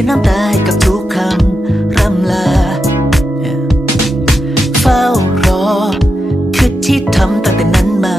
ยนน้ำตาให้กับทุกคำร่ำลา เฝ้ารอ คือที่ทำตั้งแต่นั้นมา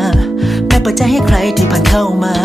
แม่เปิดใจให้ใครที่ผ่านเข้ามา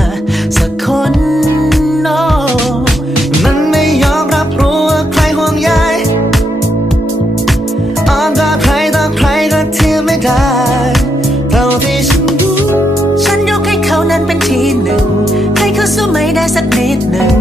สักคนโนมันไม่ยอมรับรู้ว่าใครห่วงใยอ้อนกอดใครต่อใครก็เทียมไม่ได้เท่าที่ฉันรู้ฉันยกให้เขานั้นเป็นที่หนึ่งให้เขาสู้ไม่ได้สักนิดหนึ่ง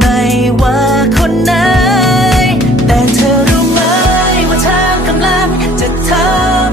ไม่ว่า คนไหน แต่เธอรู้ไหมว่าเธอกำลัง จะเธอ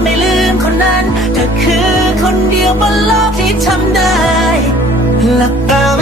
ไม่ลืมคนนั้น เธอคือคนเดียวบนโลกที่ทำได้หลับตา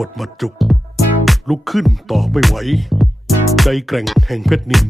วดหวดมาจุก ลุกขึ้นต่อไม่ไหว ใจแกร่งแห่งเพชรนิน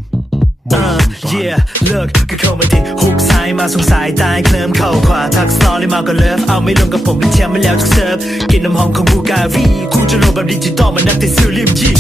ไม่ Uh, สงสาร yeah เลิกก็เข้ามาที่ฮุกซ้ายมาสงสายตายเคลิ้มเข้าขวาทักสตอรี่มาก็เลิฟเอาไม่ลงกับผมเป็นแชมป์มาแล้วทุกเซิร์ฟกินน้ำหอมของบูการีกูจะโรแบบดิจิตอลมันนักแต่ซิลลิมจี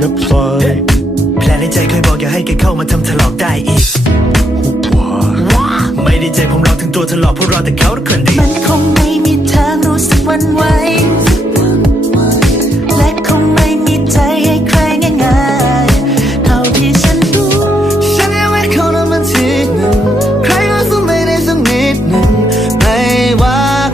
ยับซ้ายแผลในใจเคยบอกอย่าให้แกเข้ามาทำถลอกได้อีกหุกขวาไม่ได้ใจผมรอถึงตัวถลอกเพราะรอแต่เขาทุกคนดีมันคงไม่มีทางรู้สึกหวันไหว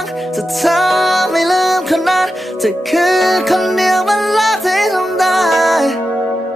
งจะเธอไม่ลืมคนนั้นจะคือคนเดียวมันรักที่ทำได้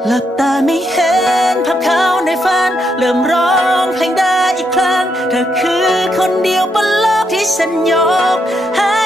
หลับตาไม่เห็นภาพเขาในฝันเริ่มร้องเพลงได้อีกครั้งเธอคือคนเดียวบนโลกที่ฉันยกให้